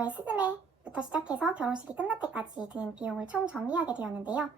저희 스드메부터 시작해서 결혼식이 끝날 때까지 든 비용을 총 정리하게 되었는데요.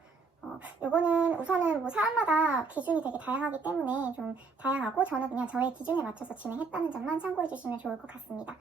어, 요거는 우선은 뭐 사람마다 기준이 되게 다양하기 때문에 좀 다양하고 저는 그냥 저의 기준에 맞춰서 진행했다는 점만 참고해 주시면 좋을 것 같습니다.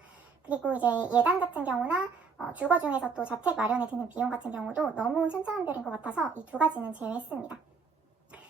그리고 이제 예단 같은 경우나 어, 주거 중에서 또 자택 마련에 드는 비용 같은 경우도 너무 천차만별인 것 같아서 이 두 가지는 제외했습니다.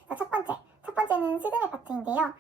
자, 첫 번째, 첫 번째는 스드메 파트인데요.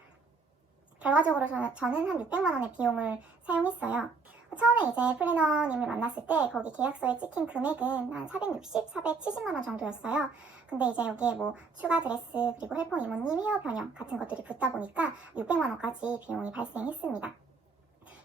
결과적으로 저는, 저는 한 600만 원의 비용을 사용했어요. 처음에 이제 플래너님을 만났을 때 거기 계약서에 찍힌 금액은 한 460, 470만 원 정도였어요. 근데 이제 여기에 뭐 추가 드레스 그리고 헬퍼 이모님 헤어 변형 같은 것들이 붙다 보니까 600만 원까지 비용이 발생했습니다.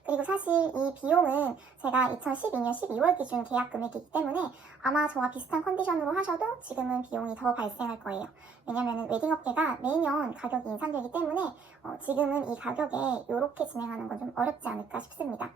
그리고 사실 이 비용은 제가 2012년 12월 기준 계약 금액이기 때문에 아마 저와 비슷한 컨디션으로 하셔도 지금은 비용이 더 발생할 거예요. 왜냐면 웨딩업계가 매년 가격이 인상되기 때문에 어, 지금은 이 가격에 이렇게 진행하는 건 좀 어렵지 않을까 싶습니다.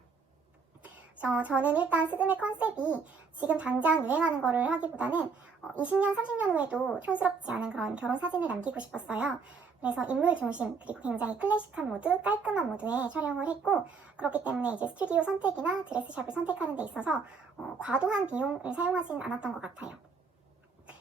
저, 저는 일단 스드메 컨셉이 지금 당장 유행하는 거를 하기보다는 어, 20년, 30년 후에도 촌스럽지 않은 그런 결혼 사진을 남기고 싶었어요. 그래서 인물 중심, 그리고 굉장히 클래식한 모드, 깔끔한 모드에 촬영을 했고, 그렇기 때문에 이제 스튜디오 선택이나 드레스샵을 선택하는 데 있어서 어, 과도한 비용을 사용하진 않았던 것 같아요.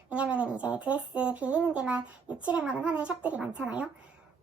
왜냐면은 이제 드레스 빌리는 데만 6, 700만 원 하는 샵들이 많잖아요.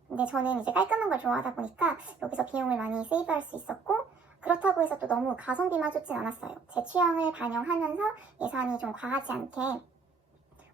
근데 저는 이제 깔끔한 걸 좋아하다 보니까 여기서 비용을 많이 세이브할 수 있었고, 그렇다고 해서 또 너무 가성비만 좋진 않았어요. 제 취향을 반영하면서 예산이 좀 과하지 않게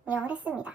운영을 했습니다.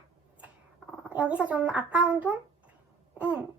어, 여기서 좀 아까운 돈은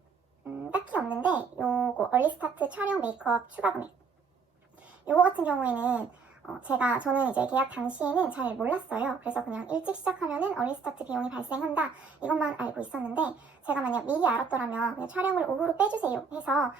음, 딱히 없는데 요거 얼리 스타트 촬영 메이크업 추가 금액 요거 같은 경우에는 어, 제가 저는 이제 계약 당시에는 잘 몰랐어요. 그래서 그냥 일찍 시작하면은 얼리 스타트 비용이 발생한다 이것만 알고 있었는데 제가 만약 미리 알았더라면 그냥 촬영을 오후로 빼주세요 해서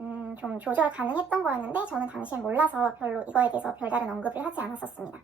음, 좀 조절 가능했던 거였는데 저는 당시엔 몰라서 별로 이거에 대해서 별다른 언급을 하지 않았었습니다.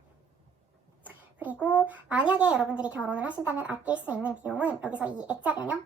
그리고 만약에 여러분들이 결혼을 하신다면 아낄 수 있는 비용은 여기서 이 액자 변형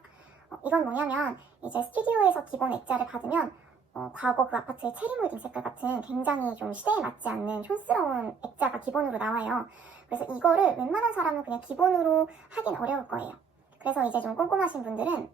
어, 이건 뭐냐면 이제 스튜디오에서 기본 액자를 받으면 어, 과거 그 아파트의 체리 몰딩 색깔 같은 굉장히 좀 시대에 맞지 않는 촌스러운 액자가 기본으로 나와요. 그래서 이거를 웬만한 사람은 그냥 기본으로 하긴 어려울 거예요. 그래서 이제 좀 꼼꼼하신 분들은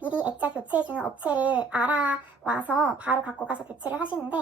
미리 액자 교체해주는 업체를 알아와서 바로 갖고 가서 교체를 하시는데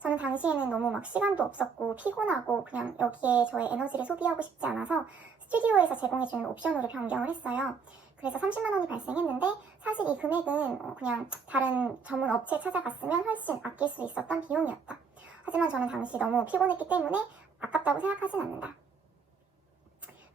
저는 당시에는 너무 막 시간도 없었고 피곤하고 그냥 여기에 저의 에너지를 소비하고 싶지 않아서 스튜디오에서 제공해주는 옵션으로 변경을 했어요. 그래서 30만 원이 발생했는데 사실 이 금액은 어, 그냥 다른 전문 업체 찾아갔으면 훨씬 아낄 수 있었던 비용이었다. 하지만 저는 당시 너무 피곤했기 때문에 아깝다고 생각하진 않는다.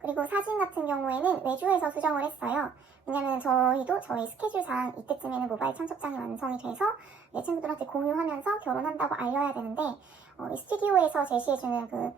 그리고 사진 같은 경우에는 외주에서 수정을 했어요. 왜냐면 저희도 저희 스케줄상 이때쯤에는 모바일 청첩장이 완성이 돼서 내 친구들한테 공유하면서 결혼한다고 알려야 되는데 어, 이 스튜디오에서 제시해주는 그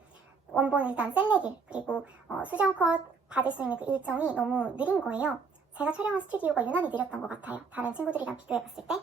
원본 일단 셀렉일 그리고 어, 수정 컷 받을 수 있는 그 일정이 너무 느린 거예요. 제가 촬영한 스튜디오가 유난히 느렸던 것 같아요. 다른 친구들이랑 비교해봤을 때.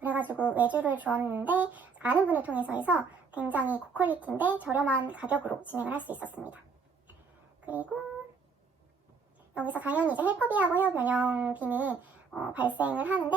그래가지고 외주를 주었는데 아는 분을 통해서 해서 굉장히 고퀄리티인데 저렴한 가격으로 진행을 할 수 있었습니다. 그리고 여기서 당연히 이제 헬퍼비하고 헤어 변형비는 어, 발생을 하는데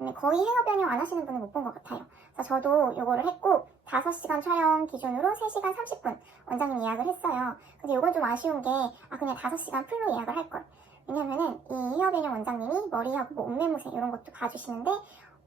음, 거의 헤어 변형 안 하시는 분은 못 본 것 같아요. 그래서 저도 이거를 했고 5시간 촬영 기준으로 3시간 30분 원장님 예약을 했어요. 근데 이건 좀 아쉬운 게 아 그냥 5시간 풀로 예약을 할 걸. 왜냐면은 이 헤어 변형 원장님이 머리하고 뭐 옷매무새 이런 것도 봐주시는데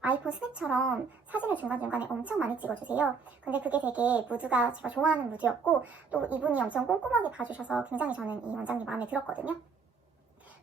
아이폰 스냅처럼 사진을 중간중간에 엄청 많이 찍어주세요. 근데 그게 되게 무드가 제가 좋아하는 무드였고 또 이분이 엄청 꼼꼼하게 봐주셔서 굉장히 저는 이 원장님 마음에 들었거든요.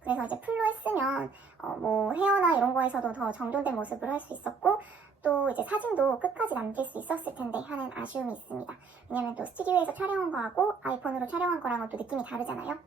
그래서 이제 풀로 했으면 어, 뭐 헤어나 이런 거에서도 더 정돈된 모습으로 할수 있었고 또 이제 사진도 끝까지 남길 수 있었을 텐데 하는 아쉬움이 있습니다. 왜냐면 또 스튜디오에서 촬영한 거하고 아이폰으로 촬영한 거랑은 또 느낌이 다르잖아요.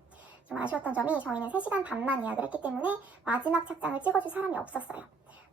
좀 아쉬웠던 점이 저희는 3시간 반만 예약을 했기 때문에 마지막 착장을 찍어줄 사람이 없었어요.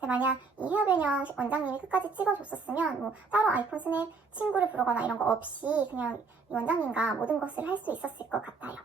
만약 이 헤어 변형 원장님이 끝까지 찍어줬었으면 뭐 따로 아이폰 스냅 친구를 부르거나 이런 거 없이 그냥 이 원장님과 모든 것을 할 수 있었을 것 같아요.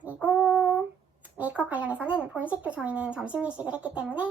그리고 메이크업 관련해서는 본식도 저희는 점심 일식을 했기 때문에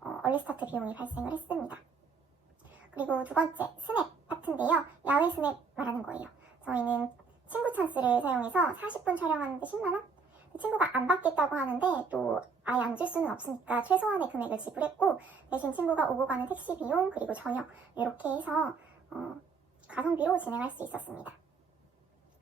어, 얼리스타트 비용이 발생을 했습니다. 그리고 두 번째 스냅 파트인데요. 야외 스냅 말하는 거예요. 저희는 친구 찬스를 사용해서 40분 촬영하는데 10만원? 친구가 안 받겠다고 하는데 또 아예 안 줄 수는 없으니까 최소한의 금액을 지불했고 대신 친구가 오고 가는 택시 비용 그리고 저녁 이렇게 해서 어, 가성비로 진행할 수 있었습니다.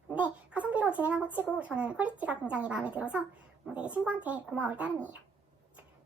근데 가성비로 진행한 거 치고 저는 퀄리티가 굉장히 마음에 들어서 뭐 되게 친구한테 고마울 따름이에요.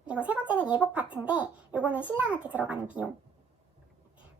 그리고 세 번째는 예복 파트인데 요거는 신랑한테 들어가는 비용부터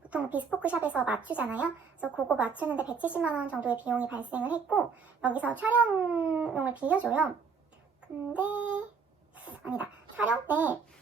보통 비스포크 샵에서 맞추잖아요. 그래서 그거 맞추는데 170만 원 정도의 비용이 발생을 했고 여기서 촬영용을 빌려줘요. 근데 아니다. 촬영 때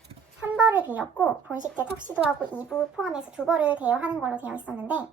한 벌을 빌렸고 본식 때 턱시도하고 2부 포함해서 두 벌을 대여하는 걸로 되어 있었는데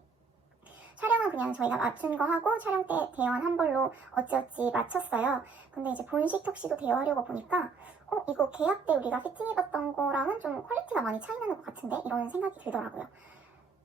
촬영은 그냥 저희가 맞춘 거 하고 촬영 때 대여한 한 벌로 어찌어찌 맞췄어요. 근데 이제 본식 턱시도 대여하려고 보니까 어 이거 계약 때 우리가 피팅해봤던 거랑은 좀 퀄리티가 많이 차이 나는 것 같은데 이런 생각이 들더라고요.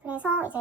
그래서 이제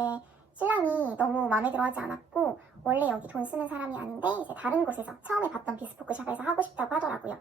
신랑이 너무 마음에 들어 하지 않았고 원래 여기 돈 쓰는 사람이 아닌데 이제 다른 곳에서 처음에 봤던 비스포크 샵에서 하고 싶다고 하더라고요.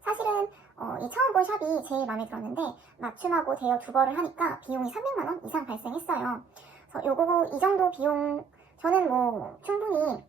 사실은 어, 이 처음 본 샵이 제일 마음에 들었는데 맞춤하고 대여 두 벌을 하니까 비용이 300만 원 이상 발생했어요. 그래서 요거 이 정도 비용 저는 뭐 충분히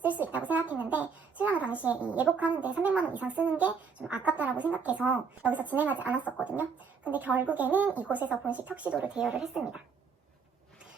쓸 수 있다고 생각했는데 신랑은 당시에 이 예복하는데 300만 원 이상 쓰는 게 좀 아깝다라고 생각해서 여기서 진행하지 않았었거든요. 근데 결국에는 이곳에서 본식 턱시도를 대여를 했습니다.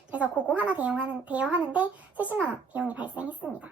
그래서 그거 하나 대여하는, 대여하는데 70만 원 비용이 발생했습니다.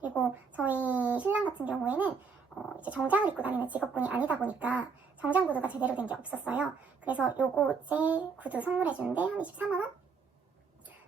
그리고 저희 신랑 같은 경우에는 어, 이제 정장을 입고 다니는 직업군이 아니다 보니까 정장 구두가 제대로 된 게 없었어요. 그래서 요곳에 구두 선물해 주는데 한 24만 원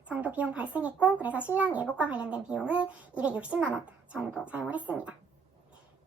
정도 비용 발생했고 그래서 신랑 예복과 관련된 비용을 260만 원 정도 사용을 했습니다.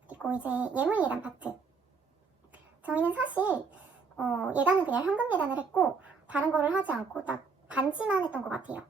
그리고 이제 예물 예단 파트. 저희는 사실 어, 예단은 그냥 현금 예단을 했고 다른 거를 하지 않고 딱 반지만 했던 것 같아요.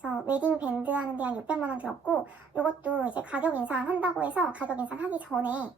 그래서 웨딩 밴드 하는 데 한 600만 원 들었고 이것도 이제 가격 인상한다고 해서 가격 인상하기 전에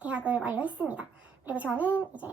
계약을 완료했습니다. 그리고 저는 이제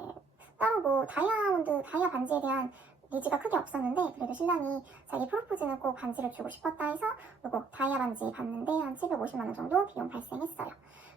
따로 뭐 다이아몬드 다이아 반지에 대한 니즈가 크게 없었는데 그래도 신랑이 자기 프로포즈는 꼭 반지를 주고 싶었다 해서 이거 다이아 반지 봤는데 한 750만 원 정도 비용 발생했어요.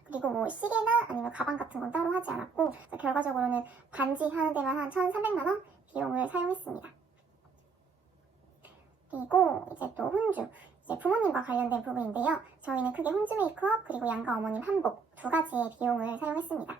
그리고 뭐 시계나 아니면 가방 같은 건 따로 하지 않았고 결과적으로는 반지 하는 데만 한 1,300만 원 비용을 사용했습니다. 그리고 이제 또 혼주 이제 부모님과 관련된 부분인데요. 저희는 크게 혼주 메이크업 그리고 양가 어머님 한복 두 가지의 비용을 사용했습니다.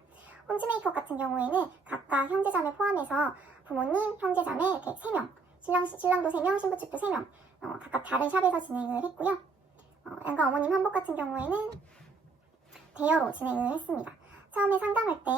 혼주 메이크업 같은 경우에는 각각 형제자매 포함해서 부모님, 형제자매 이렇게 3명, 신랑, 신랑도 3명, 신부 측도 3명 어, 각각 다른 샵에서 진행을 했고요. 어, 양가 어머님 한복 같은 경우에는 대여로 진행을 했습니다. 처음에 상담할 때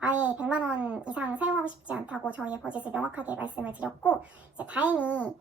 아예 100만 원 이상 사용하고 싶지 않다고 저희의 버짓을 명확하게 말씀을 드렸고 이제 다행히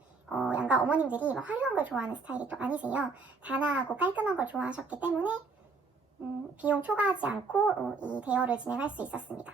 어, 양가 어머님들이 막 화려한 걸 좋아하는 스타일이 또 아니세요. 단아하고 깔끔한 걸 좋아하셨기 때문에 음, 비용 초과하지 않고 어, 이 대여를 진행할 수 있었습니다.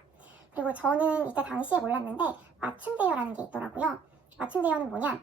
그리고 저는 이때 당시에 몰랐는데 맞춤 대여라는 게 있더라고요. 맞춤 대여는 뭐냐?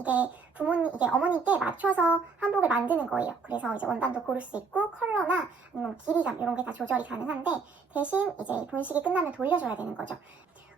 이게 부모님, 이게 어머님께 맞춰서 한복을 만드는 거예요. 그래서 이제 원단도 고를 수 있고 컬러나 아니면 길이감 이런 게 다 조절이 가능한데 대신 이제 본식이 끝나면 돌려줘야 되는 거죠.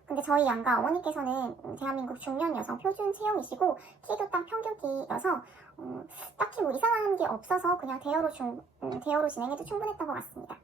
근데 저희 양가 어머니께서는 음, 대한민국 중년 여성 표준 체형이시고 키도 딱 평균키여서 어, 딱히 뭐 이상한 게 없어서 그냥 대여로 중, 음, 대여로 진행해도 충분했던 것 같습니다.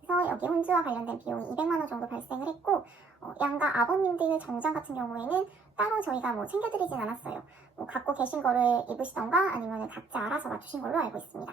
그래서 여기 혼주와 관련된 비용이 200만 원 정도 발생을 했고 어, 양가 아버님들 정장 같은 경우에는 따로 저희가 뭐 챙겨드리진 않았어요. 뭐 갖고 계신 거를 입으시던가 아니면 각자 알아서 맞추신 걸로 알고 있습니다.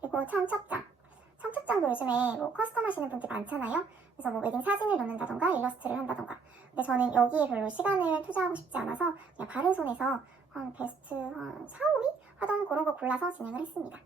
그리고 청첩장. 청첩장도 요즘에 뭐 커스텀 하시는 분들 많잖아요. 그래서 뭐 웨딩 사진을 넣는다던가 일러스트를 한다던가. 근데 저는 여기에 별로 시간을 투자하고 싶지 않아서 그냥 바른 손에서 한 베스트 한 4, 5위 하던 그런 거 골라서 진행을 했습니다.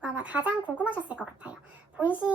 아마 가장 궁금하셨을 것 같아요. 본식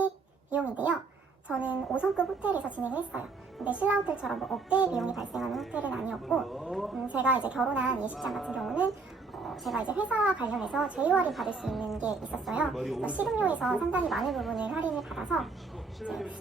비용인데요. 저는 5성급 호텔에서 진행을 했어요. 근데 신라 호텔처럼 뭐 억대 비용이 발생하는 호텔은 아니었고, 음, 제가 이제 결혼한 예식장 같은 경우는 어, 제가 이제 회사와 관련해서 제휴할인 받을 수 있는 게 있었어요. 그래서 식음료에서 상당히 많은 부분을 할인을 받아서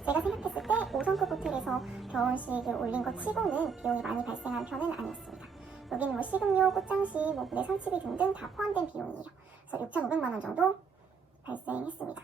제가 생각했을 때 5성급 호텔에서 결혼식을 올린 것 치고는 비용이 많이 발생한 편은 아니었습니다. 여기는 뭐 식음료, 꽃장식, 뭐 설치비 등등 다 포함된 비용이에요. 그래서 6,500만 원 정도 발생했습니다.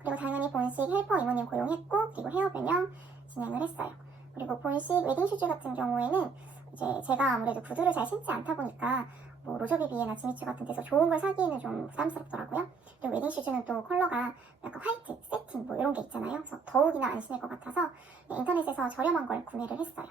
그리고 당연히 본식 헬퍼 이모님 고용했고 그리고 헤어 변형 진행을 했어요. 그리고 본식 웨딩 슈즈 같은 경우에는 이제 제가 아무래도 구두를 잘 신지 않다 보니까 뭐 로저비비에나 지미추 같은 데서 좋은 걸 사기에는 좀 부담스럽더라고요. 그리고 웨딩 슈즈는 또 컬러가 약간 화이트, 세틴 뭐 이런 게 있잖아요. 그래서 더욱이나 안 신을 것 같아서 인터넷에서 저렴한 걸 구매를 했어요.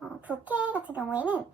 어, 부케 같은 경우에는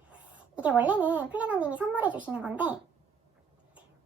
이게 원래는 플래너님이 선물해 주시는 건데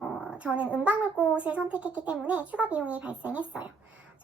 어, 저는 은방울꽃을 선택했기 때문에 추가 비용이 발생했어요.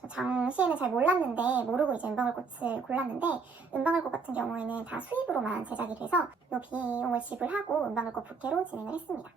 저 당시에는 잘 몰랐는데 모르고 이제 은방울꽃을 골랐는데 은방울꽃 같은 경우에는 다 수입으로만 제작이 돼서 이 비용을 지불하고 은방울꽃 부케로 진행을 했습니다.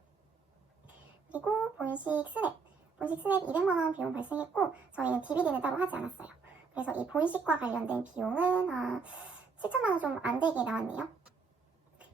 그리고 본식 스냅, 본식 스냅 200만 원 비용 발생했고 저희는 DVD는 따로 하지 않았어요. 그래서 이 본식과 관련된 비용은 한 7천만 원 좀 안 되게 나왔네요.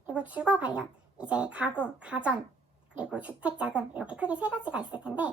그리고 주거 관련, 이제 가구, 가전, 그리고 주택 자금 이렇게 크게 세 가지가 있을 텐데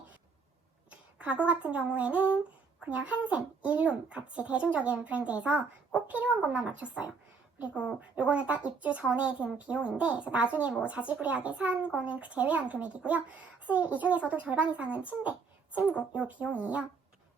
가구 같은 경우에는 그냥 한샘, 일룸 같이 대중적인 브랜드에서 꼭 필요한 것만 맞췄어요. 그리고 요거는 딱 입주 전에 든 비용인데 그래서 나중에 뭐 자지구레하게 산 거는 그 제외한 금액이고요. 사실 이 중에서도 절반 이상은 침대, 침구 요 비용이에요.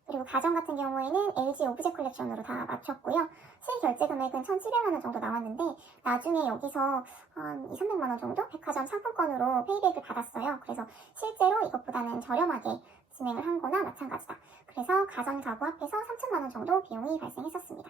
그리고 가전 같은 경우에는 LG 오브제 컬렉션으로 다 맞췄고요. 실 결제 금액은 1,700만 원 정도 나왔는데 나중에 여기서 한 2, 300만 원 정도 백화점 상품권으로 페이백을 받았어요. 그래서 실제로 이것보다는 저렴하게 진행을 한 거나 마찬가지다. 그래서 가전 가구 합해서 3천만 원 정도 비용이 발생했었습니다.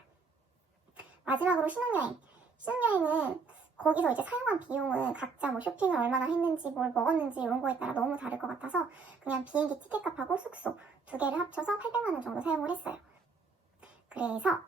마지막으로 신혼여행. 신혼여행은 거기서 이제 사용한 비용은 각자 뭐 쇼핑을 얼마나 했는지 뭘 먹었는지 이런 거에 따라 너무 다를 것 같아서 그냥 비행기 티켓 값하고 숙소 두 개를 합쳐서 800만 원 정도 사용을 했어요. 그래서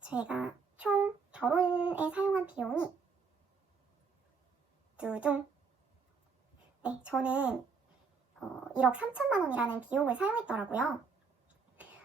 제가 총 결혼에 사용한 비용이 두둥 네, 저는 어, 1억 3천만 원이라는 비용을 사용했더라고요.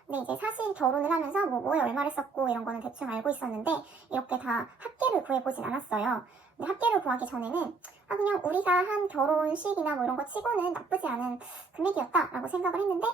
근데 이제 사실 결혼을 하면서 뭐 뭐에 얼마를 썼고 이런 거는 대충 알고 있었는데 이렇게 다 합계를 구해보진 않았어요. 근데 합계를 구하기 전에는 아 그냥 우리가 한 결혼식이나 뭐 이런 거 치고는 나쁘지 않은 금액이었다라고 생각을 했는데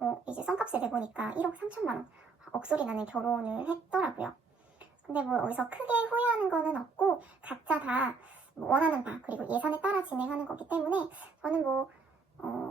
어, 이제 썬값에 내보니까 1억 3천만 원 억소리 나는 결혼을 했더라고요. 근데 뭐 여기서 크게 후회하는 거는 없고 각자 다뭐 원하는 바 그리고 예산에 따라 진행하는 거기 때문에 저는 뭐 어,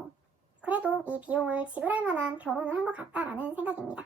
그래도 이 비용을 지불할 만한 결혼을 한 것 같다라는 생각입니다.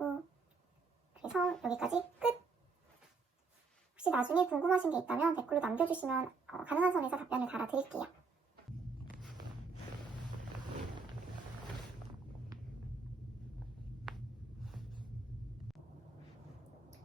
음, 그래서 여기까지 끝. 혹시 나중에 궁금하신 게 있다면 댓글로 남겨주시면 어, 가능한 선에서 답변을 달아드릴게요.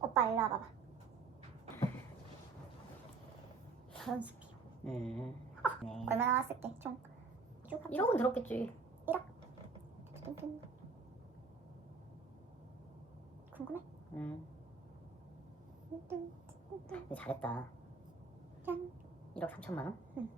오빠 일로 와봐봐. 결혼식 비용 음. 네. 얼마 나왔을게 총? 쭉 합쳐. 1억은 들었겠지. 뚠뚠. 궁금해? 음. 뚠뚠. 근데 잘했다. 짠. 1억 3천만 원? 응.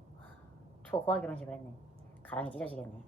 초호화 결혼식을 했네. 가랑이 찢어지겠네.